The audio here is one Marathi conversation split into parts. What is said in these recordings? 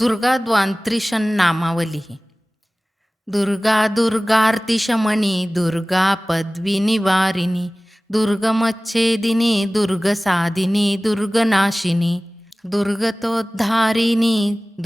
दुर्गा द्वांत्रिशन नामावली दुर्गा दुर्गार्तिशमणि दुर्गा पद्वी निवारिणी दुर्गमच्छेदिनी दुर्गसादिनी दुर्गनाशिनी दुर्गतोद्धारिणी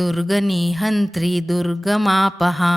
दुर्गनिहन्त्री दुर्गमापहा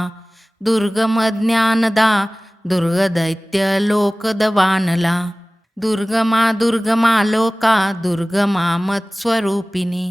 दुर्गमज्ञानदा दुर्गदैत्यलोकदवानला दुर्गमा दुर्गमालोका दुर्गमा मत्स्वरूपिणी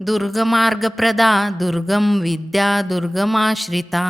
दुर्गमार्गप्रदा दुर्गम विद्या दुर्गमाश्रिता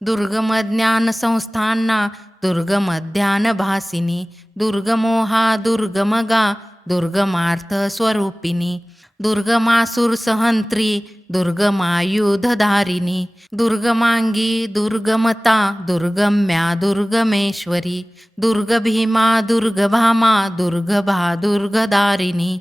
दुर्गमज्ञानसंस्थाना दुर्गमध्यानभासिनी दुर्गमोहा दुर्गमगा दुर्गमार्थस्वरूपिणी दुर्गमासुरसहंत्री दुर्गमायुधधारिणी दुर्गमांगी दुर्गमता दुर्गम्या दुर्गमेश्वरी दुर्गभीमा दुर्गभामा दुर्गभा दुर्गदारिणी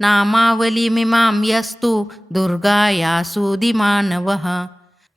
नामावलीमिमां यस्तु दुर्गायासुदिमानवः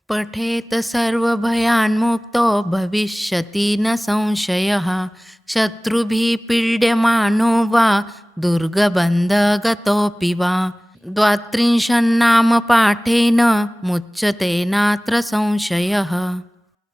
पठेत सर्वभयान्मुक्तो भविष्यति न संशयः। शत्रुभिः पीड्यमानो वा दुर्गबन्धगतोऽपि वा। द्वात्रिंशन्नामपाठेन मुच्यते नात्र संशयः।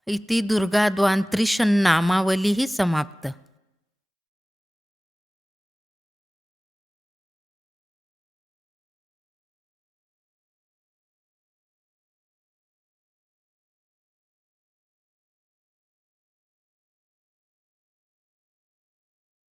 इति दुर्गा द्वांत्रिशन्नामावलिः समाप्त।